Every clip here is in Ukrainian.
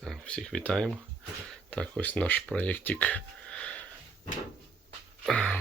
Так, всіх вітаємо. Так, ось наш проєктик.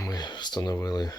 Ми встановили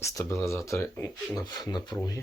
стабілізатори напруги.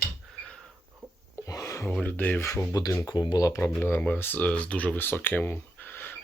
У людей в будинку була проблема з, з дуже високим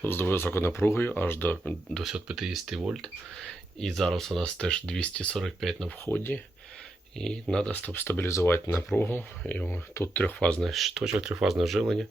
з високою напругою, аж до 250 вольт. І зараз у нас теж 245 на вході. І треба стабілізувати напругу. І тут трьохфазне точок, трьохфазне живлення.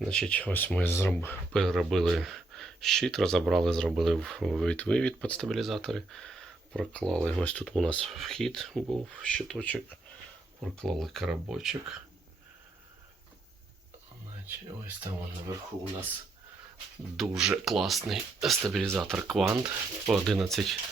Значить, ось ми зроб... переробили щит, розібрали, зробили вивід під стабілізатори. Проклали. Ось тут у нас вхід був щиточок. Проклали коробочок. Значить, ось там наверху у нас дуже класний стабілізатор Quant по 11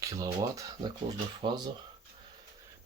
кВт на кожну фазу.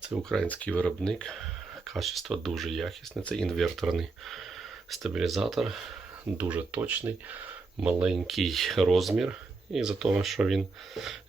Це український виробник. Качество дуже якісне. Це інверторний стабілізатор, дуже точний, маленький розмір. І за того, що він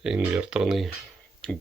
інверторний,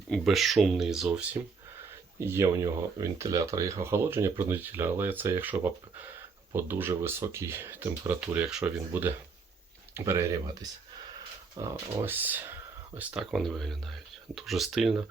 безшумний зовсім. Є у нього вентилятор і охолодження принудителя, але це якщо по, дуже високій температурі, якщо він буде перегріватися. Ось, ось так вони виглядають. Дуже стильно,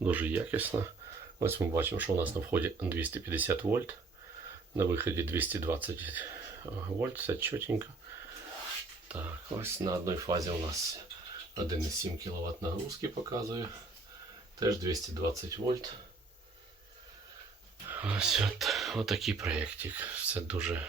дуже якісно. Ось ми бачимо, що у нас на вході 250 вольт, на виході 220 вольт, все чотенько. Так, ось на одній фазі у нас 1,7 кВт нагрузки показує. Теж 220 вольт. Ось от, отакий проєктик. Все дуже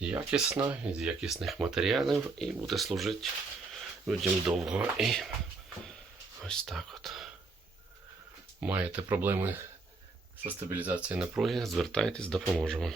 якісно, з якісних матеріалів і буде служити людям довго. І ось так от. Маєте проблеми зі стабілізацією напруги, звертайтесь, допоможемо.